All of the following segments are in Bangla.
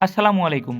আসসালামু আলাইকুম।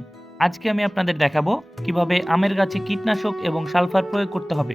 আজকে আমি আপনাদের দেখাবো কীভাবে আমের গাছে কীটনাশক এবং সালফার প্রয়োগ করতে হবে।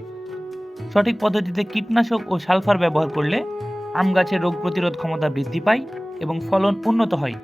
সঠিক পদ্ধতিতে কীটনাশক ও সালফার ব্যবহার করলে আম গাছের রোগ প্রতিরোধ ক্ষমতা বৃদ্ধি পায় এবং ফলন উন্নত হয়।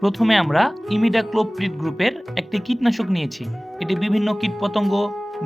প্রথমে আমরা ইমিডাক্লোপ্রিড গ্রুপের একটি কীটনাশক নিয়েছি। এটি বিভিন্ন কীটপতঙ্গ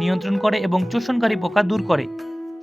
নিয়ন্ত্রণ করে এবং চোষণকারী পোকা দূর করে।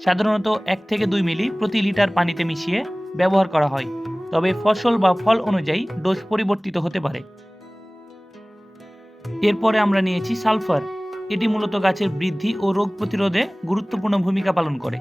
সাধারণত এক থেকে দুই মিলি প্রতি লিটার পানিতে মিশিয়ে ব্যবহার করা হয়। তবে ফসল বা ফল অনুযায়ী ডোজ পরিবর্তিত হতে পারে। এরপরে আমরা নিয়েছি সালফার। এটি মূলত গাছের বৃদ্ধি ও রোগ প্রতিরোধে গুরুত্বপূর্ণ ভূমিকা পালন করে।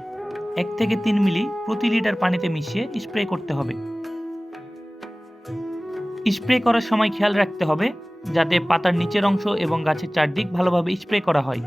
এক থেকে তিন মিলি প্রতি লিটার পানিতে মিশিয়ে স্প্রে করতে হবে। স্প্রে করার সময় খেয়াল রাখতে হবে যাতে পাতার নিচের অংশ এবং গাছের চারদিক ভালোভাবে স্প্রে করা হয়।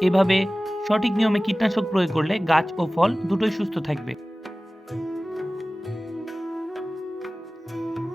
এভাবে সঠিক নিয়মে কীটনাশক প্রয়োগ করলে গাছ ও ফল দুটোই সুস্থ থাকবে।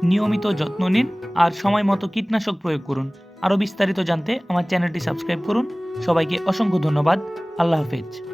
নিয়মিত যত্ন নিন আর সময় মতো কীটনাশক প্রয়োগ করুন। আরও বিস্তারিত জানতে আমার চ্যানেলটি সাবস্ক্রাইব করুন। সবাইকে অসংখ্য ধন্যবাদ। আল্লাহ হাফেজ।